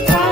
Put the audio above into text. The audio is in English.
Bye.